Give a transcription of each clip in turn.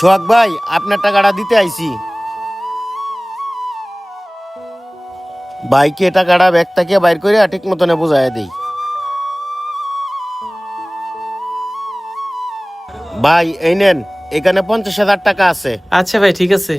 সোহাগ ভাই আপনার টাকাটা দিতে আইছি। বাইকে টাকাটা ব্যাগ থেকে বাইর করে ঠিক মতনে বোঝায় দেই। ভাই এই নেন এখানে পঞ্চাশ হাজার টাকা আছে। আচ্ছা ভাই ঠিক আছে।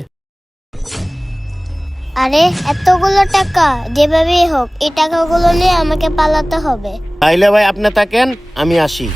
আরে এতগুলো টাকা যেভাবেই হোক এই টাকাগুলো নিয়ে আমাকে পালাতে হবে। তাইলে ভাই আপনি থাকেন আমি আসি।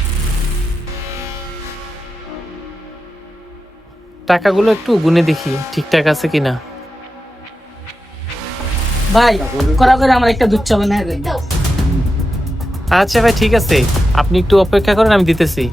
টাকাগুলো একটু গুনে দেখি ঠিকঠাক আছে কিনা। ভাই করা করে আমার একটা দুধ চা বানায় দেন। আচ্ছা ভাই ঠিক আছে। আপনি একটু অপেক্ষা করেন আমি দিতেছি।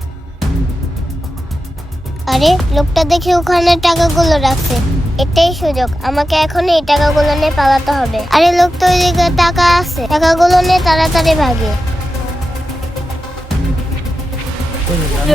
আরে লোকটা দেখি ওখানে টাকাগুলো রাখছে। এটাই সুযোগ। আমাকে এখন এই টাকাগুলো নিয়ে পালাতে হবে। আরে লোক তো ওইদিকে টাকা আছে। টাকাগুলো নিয়ে তাড়াতাড়ি ভাগে।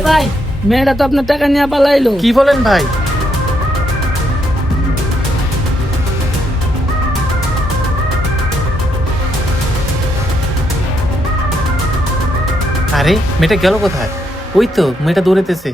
ভাই মেয়েটা তো আপনার টাকা নিয়ে পালাইলো। কি বলেন ভাই? আরে মেয়েটা গেল কোথায়? ওই তো মেয়েটা দৌড়েতেছে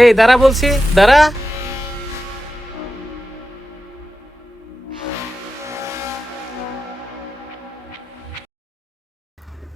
এই দাঁড়া বলছি দাঁড়া।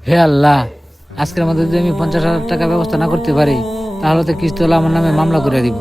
হে আল্লাহ আজকের মধ্যে যদি আমি পঞ্চাশ হাজার টাকা ব্যবস্থা না করতে পারি তাহলে তো কিস্তিওয়ালা আমার নামে মামলা করে দিব।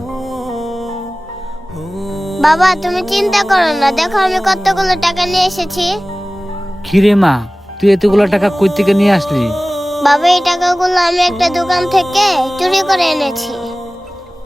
বাবা তুমি চিন্তা করো না। দেখো আমি কতগুলো টাকা নিয়ে এসেছি। কিরে মা তুই এতগুলো টাকা কই থেকে নিয়ে আসলি? বাবা এই টাকাগুলো আমি একটা দোকান থেকে চুরি করে এনেছি।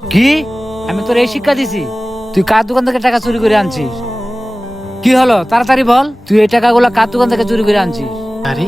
কি? আমি তোর এই শিক্ষা দিছি। তুই কার দোকান থেকে টাকা চুরি করে আনছিস? কি হলো? তাড়াতাড়ি বল তুই এই টাকাগুলো কার দোকান থেকে চুরি করে আনছিস? আরে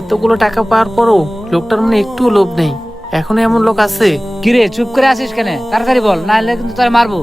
এতগুলো টাকা পাওয়ার পরও লোকটার মনে একটু লোভ নেই। এখনও এমন লোক আছে। কিরে চুপ করে আসিস কেন? তাড়াতাড়ি বল না হলে কিন্তু তোর মারবো।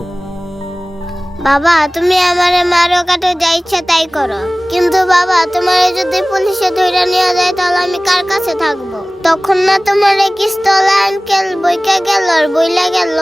বাবা, তুমি আমারে মারো, কাটো, যা ইচ্ছা তাই করো। কিন্তু বাবা, তোমারে যদি পুলিশে ধরে নিয়ে যায়, তাহলে আমি কার কাছে থাকব? তখন না তোমার কিস্তলা আঙ্কেল বইকা গেল আর বইলা গেল।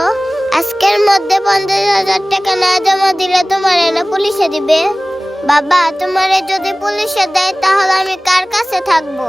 আজকের মধ্যে পঞ্চাশ হাজার টাকা না জমা দিলে তোমারে না পুলিশে দিবে? বাবা, তোমারে যদি পুলিশে দেয়, তাহলে আমি কার কাছে থাকব?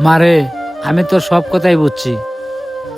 মারে, আমি তো সব কথাই বুঝছি।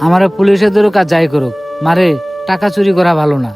আমারে পুলিশে ধরুক আর যাই করুক। মারে, টাকা চুরি করা ভালো না।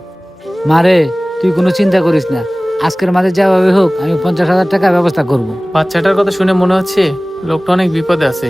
মারে তুই কোনো চিন্তা করিস না। আজকের মাঝে যাভাবে হোক আমি পঞ্চাশ হাজার টাকা ব্যবস্থা করব। বাচ্চাটার কথা শুনে মনে হচ্ছে লোকটা অনেক বিপদে আছে।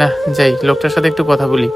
না যাই লোকটার সাথে একটু কথা বলি।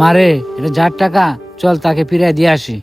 মারে এটা যার টাকা চল তাকে ফিরে দিয়ে আসি।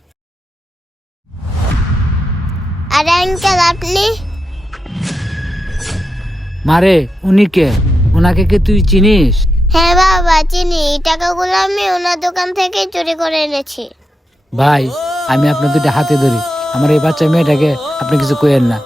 আর আঙ্কেল আপনি? মারে উনি কে? ওনাকে কি তুই চিনিস? হ্যাঁ বাবা চিনি। এই টাকাগুলো আমি ওনার দোকান থেকে চুরি করে এনেছি। ভাই আমি আপনার দুইটা হাতে ধরি। আমার এই বাচ্চা মেয়েটাকে আপনি কিছু কইেন না।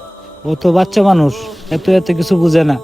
ও তো বাচ্চা মানুষ, এত এত কিছু বুঝে না।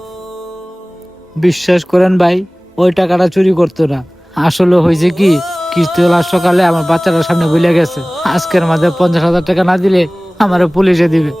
বিশ্বাস করেন ভাই, ওই টাকাটা চুরি করতো না। আসলে হয়েছে কি, কিস্তিওয়ালা সকালে আমার বাচ্চাটার সামনে বলে গেছে। আজকের মাঝে পঞ্চাশ হাজার টাকা না দিলে আমার পুলিশে দিবে।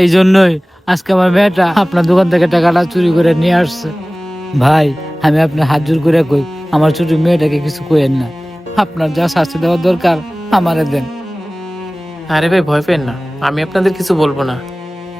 এই জন্যই আজকে আমার মেয়েটা আপনার দোকান থেকে টাকাটা চুরি করে নিয়ে আসছে। ভাই, আমি আপনার হাত জোর করে কই, আমার ছোট মেয়েটাকে কিছু কইেন না। আপনার যা শাস্তি দেওয়ার দরকার, আমারে দেন। আরে ভাই, ভয় পেন না। আমি আপনাদের কিছু বলব না।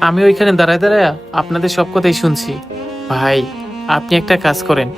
আমি ওইখানে দাঁড়ায় দাঁড়ায় আপনাদের সব কথাই শুনছি। ভাই, আপনি একটা কাজ করেন।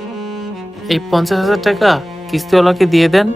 এই পঞ্চাশ হাজার টাকা কিস্তিওয়ালাকে দিয়ে দেন।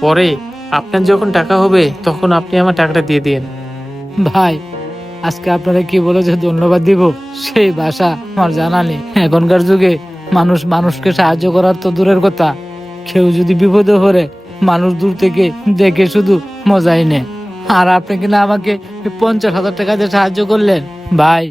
পরে আপনার যখন টাকা হবে, তখন আপনি আমার টাকাটা দিয়ে দিন ভাই, আজকে আপনারা কি বলে যে ধন্যবাদ দিব? সেই ভাষা আমার জানা নেই। এখনকার যুগে মানুষ মানুষকে সাহায্য করার তো দূরের কথা। কেউ যদি বিপদে পড়ে, মানুষ দূর থেকে দেখে শুধু মজাই নেয়। আর আপনি কিনা আমাকে পঞ্চাশ হাজার টাকা দিয়ে সাহায্য করলেন? ভাই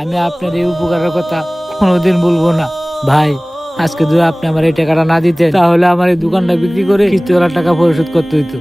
আমি আপনার এই উপকারের কথা কোনোদিন বলব না। ভাই আজকে যদি আপনি আমার এই টাকাটা না দিতেন তাহলে আমার এই দোকানটা বিক্রি করে কিস্তিওয়ালার টাকা পরিশোধ করতে হইতো।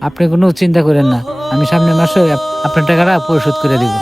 আপনি কোনো চিন্তা করেন না আমি সামনের মাসে আপনার টাকাটা পরিশোধ করে দিব।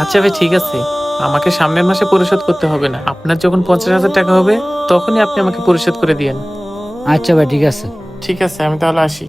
আচ্ছা ভাই ঠিক আছে। আমাকে সামনের মাসে পরিশোধ করতে হবে না। আপনার যখন পঞ্চাশ হাজার টাকা হবে তখনই আপনি আমাকে পরিশোধ করে দিয়েন। আচ্ছা ভাই ঠিক আছে। ঠিক আছে আমি তাহলে আসি।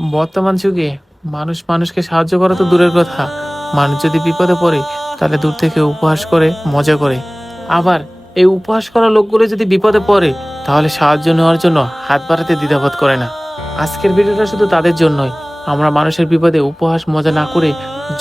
বর্তমান যুগে মানুষ মানুষকে সাহায্য করা তো দূরের কথা। মানুষ যদি বিপদে পড়ে, তাহলে দূর থেকে উপহাস করে, মজা করে। আবার এই উপহাস করা লোকগুলো যদি বিপদে পড়ে, তাহলে সাহায্য নেওয়ার জন্য হাত বাড়াতে দ্বিধাবোধ করে না। আজকের ভিডিওটা শুধু তাদের জন্যই। আমরা মানুষের বিপদে উপহাস, মজা না করে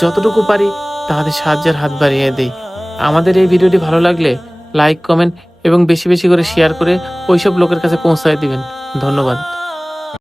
যতটুকু পারি তাদের সাহায্যের হাত বাড়িয়ে দেই। আমাদের এই ভিডিওটি ভালো লাগলে লাইক, কমেন্ট এবং বেশি বেশি করে শেয়ার করে ওইসব লোকের কাছে পৌঁছায় দিবেন। ধন্যবাদ।